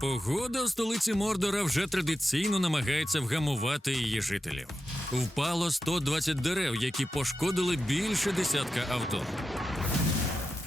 Погода в столиці Мордора вже традиційно намагається вгамувати її жителів. Впало 120 дерев, які пошкодили більше десятка авто.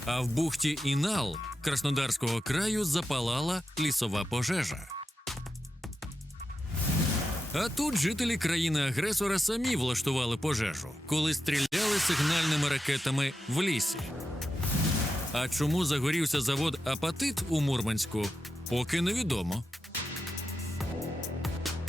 А в бухті Інал Краснодарського краю запалала лісова пожежа. А тут жителі країни-агресора самі влаштували пожежу, коли стріляли сигнальними ракетами в лісі. А чому загорівся завод Апатит у Мурманську, поки невідомо.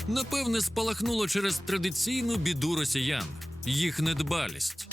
Напевне, спалахнуло через традиційну біду росіян, їх недбалість.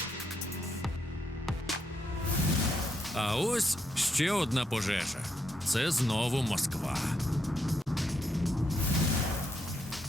А ось ще одна пожежа. Це знову Москва.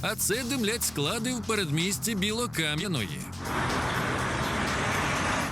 А це димлять склади в передмісті Білокам'яної.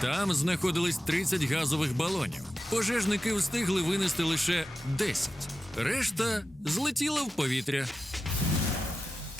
Там знаходились 30 газових балонів. Пожежники встигли винести лише 10. Решта злетіла в повітря.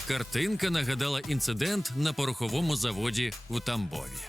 Картинка нагадала інцидент на пороховому заводі в Тамбові.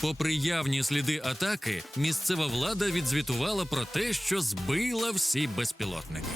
Попри явні сліди атаки, місцева влада відзвітувала про те, що збила всі безпілотники.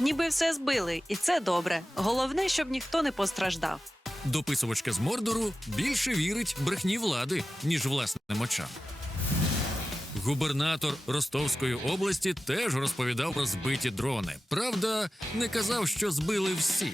Ніби все збили, і це добре. Головне, щоб ніхто не постраждав. Дописувачка з Мордору більше вірить брехні влади, ніж власним очам. Губернатор Ростовської області теж розповідав про збиті дрони. Правда, не казав, що збили всі.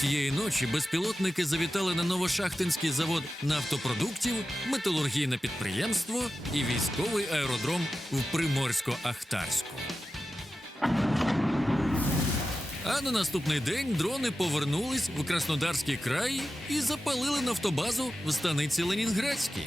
Тієї ночі безпілотники завітали на Новошахтинський завод нафтопродуктів, металургійне підприємство і військовий аеродром в Приморсько-Ахтарську. А на наступний день дрони повернулись в Краснодарський край і запалили нафтобазу в станиці Ленінградській.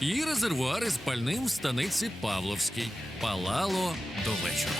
І резервуари з пальним в станиці Павловській палало до вечора.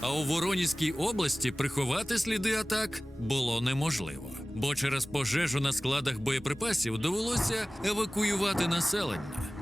А у Воронізькій області приховати сліди атак було неможливо, бо через пожежу на складах боєприпасів довелося евакуювати населення.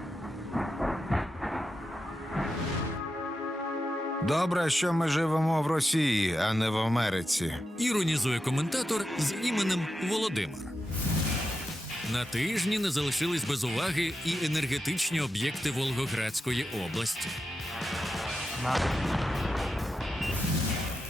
Добре, що ми живемо в Росії, а не в Америці. Іронізує коментатор з іменем Володимир. На тижні не залишились без уваги і енергетичні об'єкти Волгоградської області.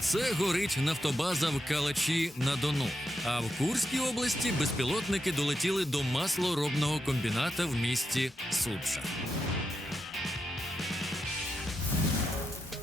Це горить нафтобаза в Калачі на Дону. А в Курській області безпілотники долетіли до маслоробного комбіната в місті Суджа.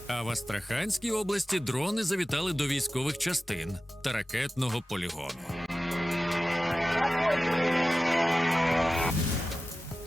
А в Астраханській області дрони завітали до військових частин та ракетного полігону.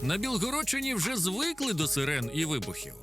На Білгородчині вже звикли до сирен і вибухів.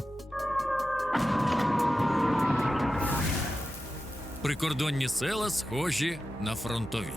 Прикордонні села схожі на фронтові.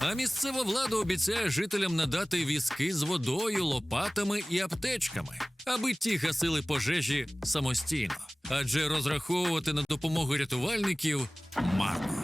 А місцева влада обіцяє жителям надати візки з водою, лопатами і аптечками, аби ті гасили пожежі самостійно. Адже розраховувати на допомогу рятувальників марно.